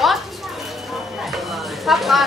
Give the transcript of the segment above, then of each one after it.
Ja. Pappa.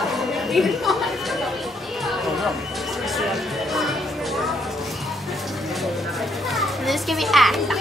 Nu ska vi äta.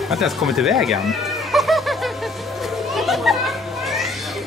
Jag har inte ens kommit iväg än.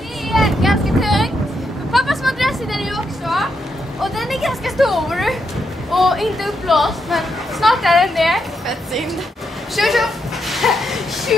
Det är ganska tungt. Pappas madrass sitter ju också. Och den är ganska stor. Och inte uppblåst, men snart är den det. Fett synd. Tjo tjo! Tjo!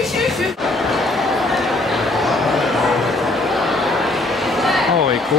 AIK.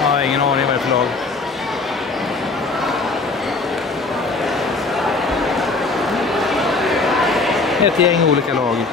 Jag har ingen aning vad det är för lag. Ett gäng olika lag. I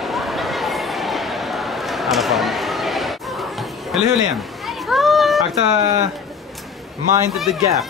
alla fall. Eller hur Len? Akta mind the gap.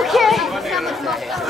Okej.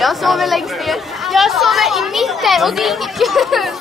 Jag sover längst ner. Jag sover i mitten och det är inget kul.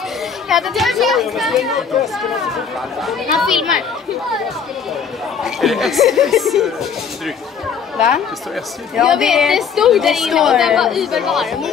Jag hade tänkt Han filmar. Va? Jag vet, det stod där inne och den var übervarm.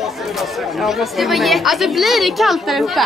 Det var jätte... Alltså blir det kallt där uppe?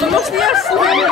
Du måste göra så. Hoppa in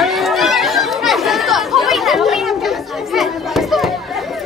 här, hoppa in här.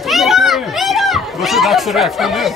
Hej då! Hej då! Det var så dags att räkna nu. Hej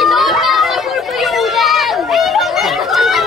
då människor på jorden! Hej då människor!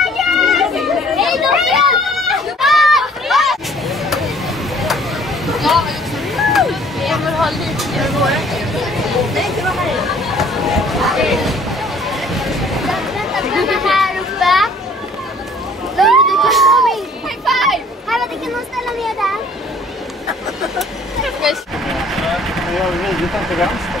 Men jag vet inte vänster.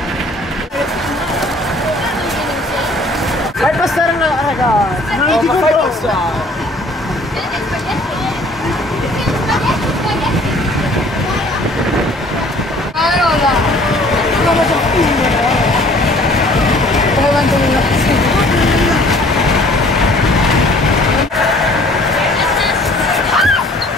Fai passare una ragazza! Non ti conosco!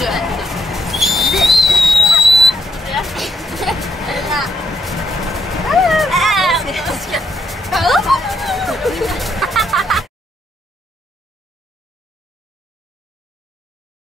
对